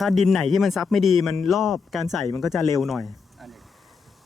ถ้าดินไหนที่มันซับไม่ดีมันรอบการใส่มันก็จะเร็วหน่อย อันนี้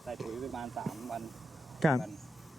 ใส่ปุ๋ยประมาณสามวันครับ วัน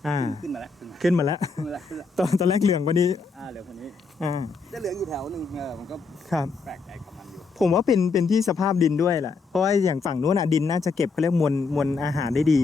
อ่า ขึ้นมาแล้วขึ้นมาขึ้นมาแล้ว ขึ้นมาแล้วขึ้นมาแล้วตอนตอนแรกเหลืองกว่านี้ อ่าเหลือคนนี้อ่า จะเหลืองอยู่แถวหนึ่งเออมันก็ครับ แปลกใจกับมันอยู่ผมว่าเป็นเป็นที่สภาพดินด้วยแหละ เพราะว่าอย่างฝั่งนู้นอะดินน่าจะเก็บเขาเรียกมวลมวลอาหารได้ดี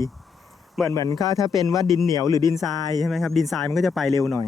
เหมือนเหมือนถ้าถ้าเป็นว่าดินเหนียวหรือดินทรายใช่ไหมครับดินทรายมันก็จะไปเร็วหน่อย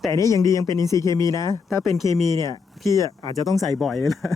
แต่อันนี่ยังดียังเป็นอินทรีย์เคมีนะ ถ้าเป็นเคมีเนี่ย พี่อาจจะต้องใส่บ่อยเลยละ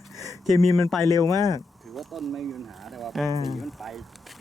เคมีมันไปเร็วมาก ถือว่าต้นไม่มีปัญหาแต่ว่าอ่าสีมันไป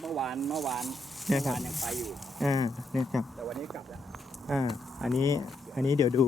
เมื่อวานเมื่อวานเนี่เมื่ยอครับ วานยังไปอยู่ อ่าเนี่ยครับ แต่วันนี้กลับแล้วอ่า อันนี้ อันนี้เดี๋ยวดู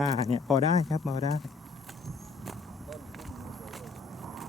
อ่า เนี่ย พอได้ครับ พอได้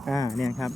อ่า เนี่ยครับ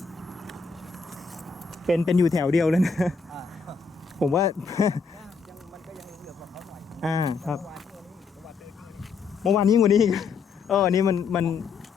เป็น เป็นอยู่แถวเดียวเลยนะ อ่าผมว่า ยังมันก็ยังเหลือกว่าเขาหน่อยอ่าครับ เมื่อวานที่วันนี้เมื่อวานเดินขึ้นมานี่เมื่อวานนี้วันนี้ เอออันนี้มันมัน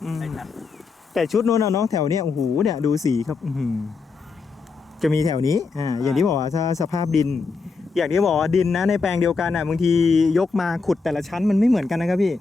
อืมได้ชัดแต่ชุดโน้นนะน้องแถวเนี้ยโอ้โหเนี่ยดูสีครับอื้อหือจะมีแถวนี้อ่าอย่างที่บอกว่าถ้าสภาพดิน อย่างที่บอกว่าดินนะในแปลงเดียวกันอะบางทียกมาขุดแต่ละชั้นมันไม่เหมือนกันนะครับพี่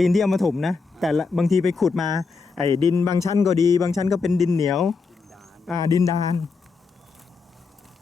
ดินที่เอามาถมนะแต่ละบางทีไปขุดมาไอ้ดินบางชั้นก็ดี บางชั้นก็เป็นดินเหนียวดินดานอ่าดินดาน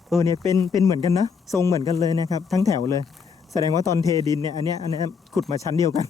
เออเนี่ยเป็นเป็นเหมือนกันนะ ทรงเหมือนกันเลยนะครับ ทั้งแถวเลย แสดงว่าตอนเทดินเนี่ยอันเนี้ยอันเนี้ยขุดมาชั้นเดียวกัน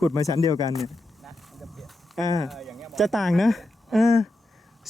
ขุดมาชั้นเดียวกันเนี่ยนะมันจะเปลี่ยนอ่าเอออย่างเงี้ยมองจะต่างนะเออ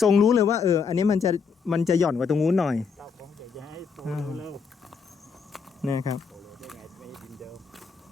ทรงรู้เลยว่าเออ อันนี้มันจะมันจะหย่อนกว่าตรงนู้นหน่อยเราคงอยากจะให้โตอืมเร็วนะครับๆโตเร็วได้ไงไม่ดินเดิม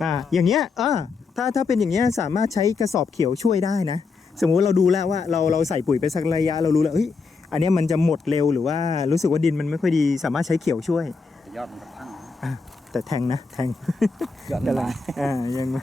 อ่าอย่างเงี้ยอ่าถ้าถ้าเป็นอย่างเงี้ยสามารถใช้กระสอบเขียวช่วยได้นะ สมมุติเราดูแล้วว่าเราเราใส่ปุ๋ยไปสักระยะเรารู้แล้วเฮ้ยอันเนี้ยมันจะหมดเร็วหรือว่ารู้สึกว่าดินมันไม่ค่อยดี สามารถใช้เขียวช่วย แต่ยอดมันก็ตั้ง แต่แทงนะ แทงยอดกำมันลังมาอ่ายังมา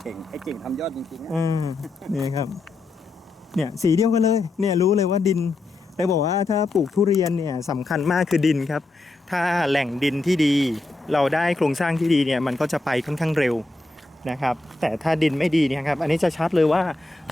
เก่งไอ้เก่งทำยอดจริงๆนะอ่าเนี่ยครับ เนี่ยสีเดียวกันเลย เนี่ยรู้เลยว่าดินเลยบอกว่าถ้าปลูกทุเรียนเนี่ยสำคัญมากคือดินครับ ถ้าแหล่งดินที่ดี เราได้โครงสร้างที่ดีเนี่ยมันก็จะไปค่อนข้างเร็วนะครับ แต่ถ้าดินไม่ดีเนี่ยครับ อันนี้จะชัดเลยว่า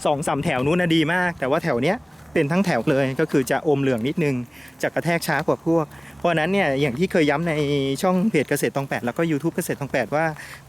สองสามแถวนู้นนะดีมาก แต่ว่าแถวเนี้ย เป็นทั้งแถวเลยก็คือจะอมเหลืองนิดนึงจะกระแทกช้ากว่าพวก เพราะนั้นเนี่ยอย่างที่เคยย้ำในช่องเพจเกษตรตองแปดแล้วก็ YouTube เกษตรตองแปดว่า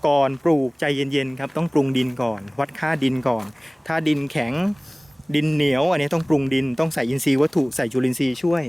ก่อนปลูกใจเย็นๆครับต้องปรุงดินก่อน วัดค่าดินก่อน ถ้าดินแข็งดินเหนียว อันนี้ต้องปรุงดินต้องใส่อินทรีย์วัตถุใส่จุลินทรีย์ช่วย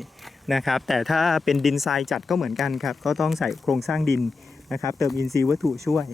นะครับ แต่ถ้าเป็นดินทรายจัดก็เหมือนกันครับก็ต้องใส่โครงสร้างดินนะครับ เติมอินทรีย์วัตถุช่วย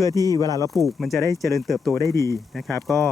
พื่อที่เวลาเราปลูกมันจะได้เจริญเติบโตได้ดีนะครับ ก็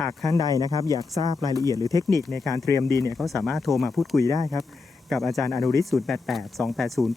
หากท่านใดนะครับ อยากทราบรายละเอียดหรือเทคนิคในการเตรียมดินเนี่ยก็สามารถโทรมาพูดคุยได้ครับ กับอาจารย์อนุริศ088 280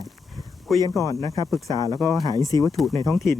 8528 คุยกันก่อนนะครับปรึกษาแล้วก็หาอินทรีย์วัตถุในท้องถิ่น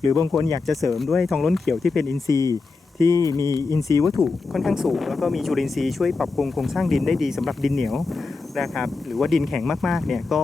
หรือบางคนอยากจะเสริมด้วยทองล้นเขียวที่เป็นอินทรีย์ที่มีอินทรีย์วัตถุค่อนข้างสูง แล้วก็มีจุลินทรีย์ช่วยปรับปรุงโครงสร้างดินได้ดีสำหรับดินเหนียวนะครับหรือว่าดินแข็งมากๆเนี่ยก็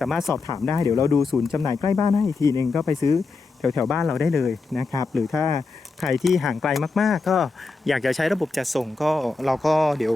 สามารถสอบถามได้เดี๋ยวเราดูศูนย์จำหน่ายใกล้บ้านให้อีกทีหนึ่งก็ไปซื้อ แถวแถวๆบ้านเราได้เลยนะครับ หรือถ้าใครที่ห่างไกลมาก ๆ ก็อยากจะใช้ระบบจัดส่งก็เราก็เดี๋ยว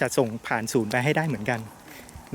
จัดส่งผ่านศูนย์ไปให้ได้เหมือนกัน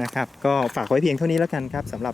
นะครับ ก็ฝากไว้เพียงเท่านี้แล้วกันครับสำหรับ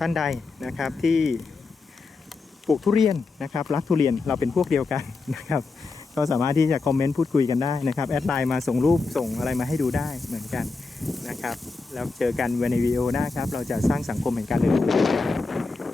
ท่านใดนะครับที่ปลูกทุเรียนนะครับรักทุเรียนเราเป็นพวกเดียวกันนะครับก็สามารถที่จะคอมเมนต์พูดคุยกันได้นะครับแอดไลน์มาส่งรูปส่งอะไรมาให้ดูได้เหมือนกันนะครับ แล้วเจอกันในวิดีโอหน้าครับ เราจะสร้างสังคมแห่งการเรียนรู้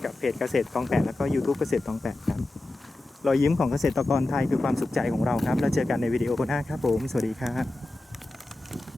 กับเพจเกษตรตองแปดแล้วก็ YouTube เกษตรตองแปดครับรอยยิ้มของเกษตรกรไทยคือความสุขใจของเราครับ แล้วเจอกันในวิดีโอหน้าครับผม สวัสดีครับ